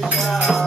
Krishna.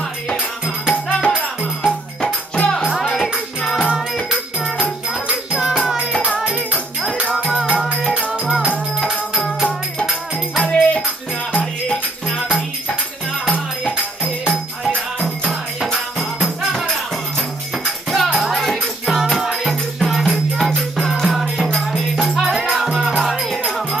Come on.